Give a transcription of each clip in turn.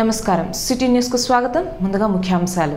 నమస్కారం. సిటీ న్యూస్కు స్వాగతం. ముందుగా ముఖ్యాంశాలు.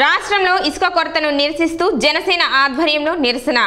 రాష్ట్రంలో ఇసుక కొరతను నిరసిస్తూ జనసేన ఆధ్వర్యంలో నిరసన.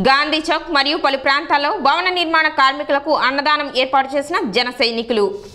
గాంధీ చౌక్ మరియు పలు ప్రాంతాల్లో భవన నిర్మాణ కార్మికులకు అన్నదానం ఏర్పాటు చేసిన జన సైనికులు.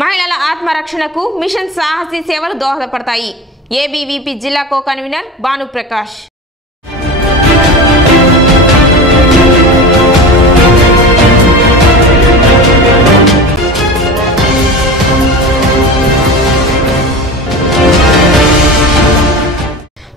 మహిళల ఆత్మరక్షణకు మిషన్ సాహసి సేవలు దోహదపడతాయి. ఏబీవీపీ జిల్లా కో కన్వీనర్ భానుప్రకాష్.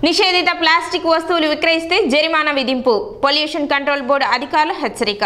నిషేధిత ప్లాస్టిక్ వస్తువులు విక్రయిస్తే జరిమానా విధింపు. పొల్యూషన్ కంట్రోల్ బోర్డు అధికారుల హెచ్చరిక.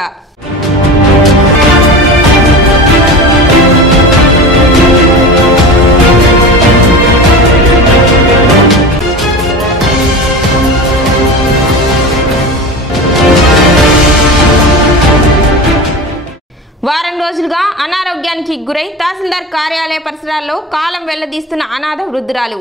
వారం రోజులుగా అనారోగ్యానికి గురై తహసీల్దార్ కార్యాలయ పరిసరాల్లో కాలం వెళ్ళదీస్తున్న అనాథ వృద్ధురాలు.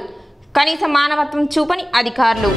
కనీస మానవత్వం చూపని అధికారులు.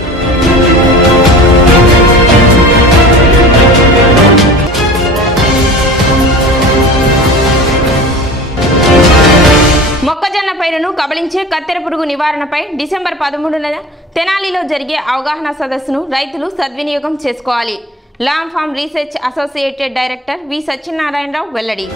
మొక్కజొన్న పైరును కబలించే కత్తెర పురుగు నివారణపై డిసెంబర్ పదమూడున తెనాలిలో జరిగే అవగాహన సదస్సును రైతులు సద్వినియోగం చేసుకోవాలి. Lam farm research associated director V Satyanarayanarao వెల్లడి.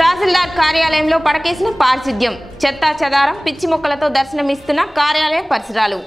తహసీల్దార్ కార్యాలయంలో పడకేసిన పారిశుద్ధ్యం. చెత్తా చెదారం పిచ్చి మొక్కలతో దర్శనమిస్తున్న కార్యాలయ పరిసరాలు.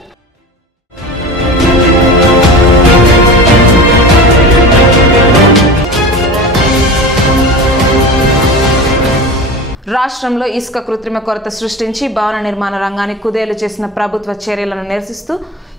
రాష్ట్రంలో ఇసుక కృత్రిమ కొరత సృష్టించి భవన నిర్మాణ రంగాన్ని కుదేలు చేసిన ప్రభుత్వ చర్యలను నిరసిస్తూ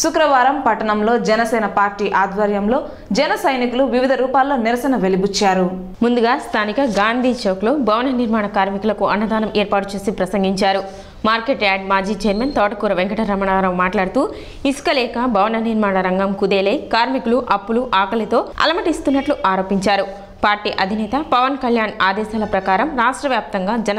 శుక్రవారం పట్టణంలో జనసేన పార్టీ ఆధ్వర్యంలో జన సైనికులు వివిధ రూపాల్లో నిరసన వెలిబుచ్చారు. ముందుగా స్థానిక గాంధీ చౌక్లో భవన నిర్మాణ కార్మికులకు అన్నదానం ఏర్పాటు చేసి ప్రసంగించారు. మార్కెట్ యార్డ్ మాజీ చైర్మన్ తోటకూర వెంకటరమణారావు మాట్లాడుతూ ఇసుక లేక భవన నిర్మాణ రంగం కుదేలే కార్మికులు అప్పులు ఆకలితో అలమటిస్తున్నట్లు ఆరోపించారు. పార్టీ అధినేత పవన్ కళ్యాణ్ ఆదేశాల ప్రకారం రాష్ట్ర వ్యాప్తంగా జన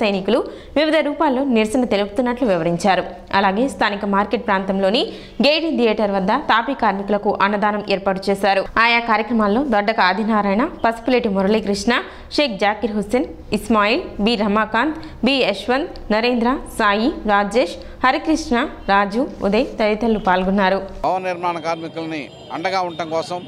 సైనికులు వివిధ రూపాల్లో నిరసన తెలుపుతున్నట్లు వివరించారు. అలాగే స్థానిక మార్కెట్ ప్రాంతంలోని గేడి థియేటర్ వద్ద తాపీ కార్మికులకు అన్నదానం ఏర్పాటు చేశారు. ఆయా కార్యక్రమాల్లో దొడ్డక ఆదినారాయణ పసుపులేటి మురళీకృష్ణ షేక్ జాకిర్ హుస్సేన్ ఇస్మాయిల్ బి రమాకాంత్ బి యశ్వంత్ నరేంద్ర సాయి రాజేష్ హరికృష్ణ రాజు ఉదయ్ తదితరులు పాల్గొన్నారు. భవన నిర్మాణ కార్మికుల్ని అండగా ఉండటం కోసం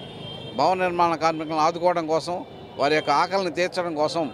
భవన నిర్మాణ కార్మికులను ఆదుకోవడం కోసం వారి యొక్క ఆకలిని తీర్చడం కోసం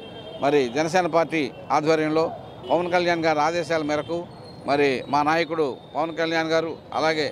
మరి జనసేన పార్టీ ఆధ్వర్యంలో పవన్ కళ్యాణ్ గారి ఆదేశాల మేరకు మరి మా నాయకుడు పవన్ కళ్యాణ్ గారు అలాగే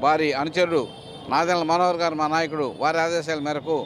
వారి అనుచరుడు నాదెల మనోహర్ గారు మా నాయకుడు వారి ఆదేశాల మేరకు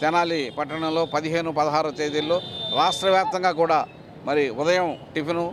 తెనాలి పట్టణంలో పదిహేను పదహారో తేదీల్లో రాష్ట్ర వ్యాప్తంగా కూడా మరి ఉదయం టిఫిను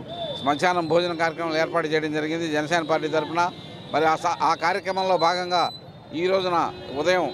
మధ్యాహ్నం భోజన కార్యక్రమాలు ఏర్పాటు చేయడం జరిగింది జనసేన పార్టీ తరఫున. మరి ఆ స- ఆ కార్యక్రమంలో భాగంగా ఈ రోజున ఉదయం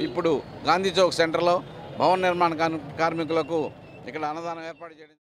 ఇప్పుడు గాంధీ చౌక్ సెంటర్లో భవన నిర్మాణ కార్మికులకు ఇక్కడ అన్నదానం ఏర్పాటు చేయడం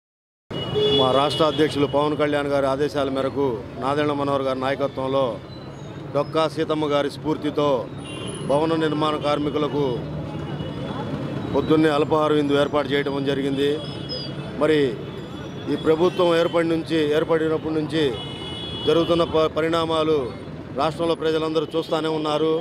మా రాష్ట్ర అధ్యక్షులు పవన్ కళ్యాణ్ గారి ఆదేశాల మేరకు నాదెండ్ల మనోహర్ గారి నాయకత్వంలో డొక్కా సీతమ్మ గారి స్ఫూర్తితో భవన నిర్మాణ కార్మికులకు పొద్దున్నే అల్పాహార విందు ఏర్పాటు చేయడం జరిగింది. మరి ఈ ప్రభుత్వం ఏర్పడి నుంచి ఏర్పడినప్పటి నుంచి జరుగుతున్న ప- పరిణామాలు రాష్ట్రంలో ప్రజలందరూ చూస్తూనే ఉన్నారు.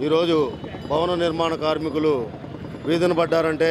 ఈరోజు భవన నిర్మాణ కార్మికులు వీధిన పడ్డారంటే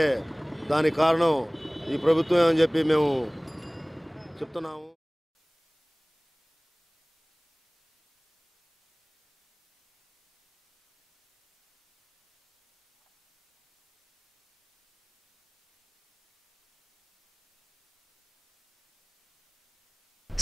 దానికి కారణం ఈ ప్రభుత్వం అని చెప్పి మేము చెప్తున్నాము.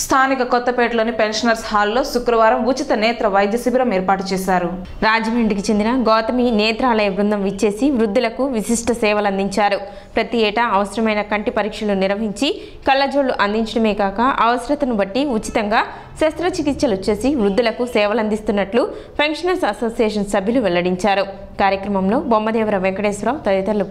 స్థానిక కొత్తపేటలోని పెన్షనర్స్ హాల్లో శుక్రవారం ఉచిత నేత్ర వైద్య శిబిరం ఏర్పాటు చేశారు. రాజమండ్రికి చెందిన గౌతమి నేత్రాలయ బృందం విచ్చేసి వృద్ధులకు విశిష్ట సేవలు అందించారు ప్రతి ఏటా అవసరమైన కంటి పరీక్షలు నిర్వహించి కళ్ళజోళ్ళు అందించడమే కాక అవసరతను బట్టి ఉచితంగా శస్త్రచికిత్సలు చేసి వృద్ధులకు సేవలు అందిస్తున్నట్లు పెన్షనర్స్ అసోసియేషన్ సభ్యులు వెల్లడించారు. కార్యక్రమంలో బొమ్మదేవర వెంకటేశ్వరరావు తదితరులు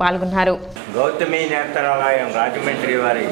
పాల్గొన్నారు. గౌతమి నేత్రాలయం రాజమండ్రి వారి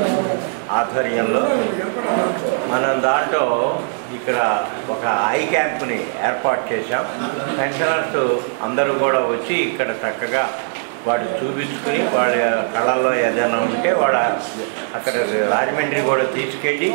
ఆధ్వర్యంలో మనం దాంట్లో ఇక్కడ ఒక ఐ క్యాంప్ని ఏర్పాటు చేశాం. పెన్షనర్స్ అందరూ కూడా వచ్చి ఇక్కడ చక్కగా వాడు చూపించుకుని వాళ్ళ కళల్లో ఏదైనా ఉంటే వాడు అక్కడ రాజమండ్రి కూడా తీసుకెళ్ళి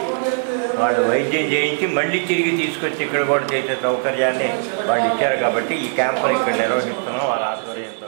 వాళ్ళు వైద్యం చేయించి మళ్ళీ తిరిగి తీసుకొచ్చి ఇక్కడ కూడా చేసే సౌకర్యాన్ని వాళ్ళు ఇచ్చారు కాబట్టి ఈ క్యాంపును ఇక్కడ నిర్వహిస్తున్నాం వాళ్ళ ఆధ్వర్యంతో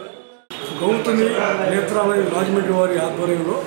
గౌతమి నేత్రాలయం రాజమండ్రి వారి ఆధ్వర్యంలో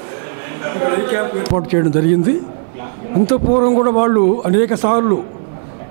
ఇక్కడ క్యాంప్ ఏర్పాటు చేయడం జరిగింది. అంత పూర్వం కూడా వాళ్ళు అనేక సార్లు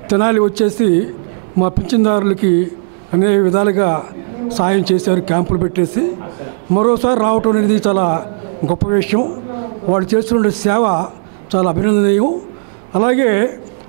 తెనాలి వచ్చేసి మా పింఛన్దారులకి అనేక విధాలుగా సాయం చేశారు క్యాంపులు పెట్టేసి. మరోసారి రావటం అనేది చాలా గొప్ప విషయం. వాళ్ళు చేస్తున్న సేవ చాలా అభినందనీయం. అలాగే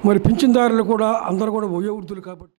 మరి పింఛన్దారులు కూడా అందరూ కూడా వయోవృద్ధులు కాబట్టి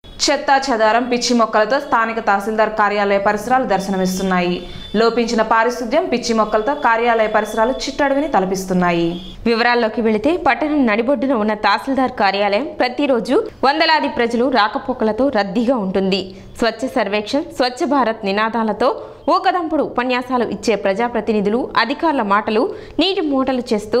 చెత్త చెదారం పిచ్చి మొక్కలతో స్థానిక తహసీల్దార్ కార్యాలయ పరిసరాలు దర్శనమిస్తున్నాయి. లోపించిన పారిశుద్ధ్యం పిచ్చి మొక్కలతో కార్యాలయ పరిసరాలు చిట్టడవిని తలపిస్తున్నాయి. వివరాల్లోకి వెళితే పట్టణం నడిబొడ్డున ఉన్న తహసీల్దార్ కార్యాలయం ప్రతిరోజు వందలాది ప్రజలు రాకపోకలతో రద్దీగా ఉంటుంది. స్వచ్ఛ సర్వేక్షణ్ స్వచ్ఛ భారత్ నినాదాలతో ఊకదంపుడు ఉపన్యాసాలు ఇచ్చే ప్రజాప్రతినిధులు అధికారుల మాటలు నీటి మూటలు చేస్తూ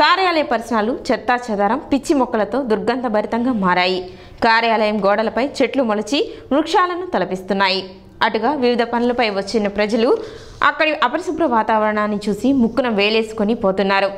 కార్యాలయ పరిసరాలు చెత్తా చెదారం పిచ్చి మొక్కలతో దుర్గంధభరితంగా మారాయి. కార్యాలయం గోడలపై చెట్లు మొలిచి వృక్షాలను తలపిస్తున్నాయి. అటుగా వివిధ పనులపై వచ్చిన ప్రజలు అక్కడి అపరిశుభ్ర వాతావరణాన్ని చూసి ముక్కున వేలేసుకొని పోతున్నారు.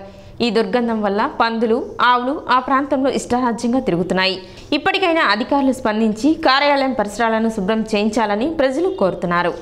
ఈ దుర్గంధం వల్ల పందులు ఆవులు ఆ ప్రాంతంలో ఇష్టరాజ్యంగా తిరుగుతున్నాయి. ఇప్పటికైనా అధికారులు స్పందించి కార్యాలయం పరిసరాలను శుభ్రం చేయించాలని ప్రజలు కోరుతున్నారు.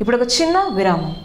ఇప్పుడు ఒక చిన్న విరామం.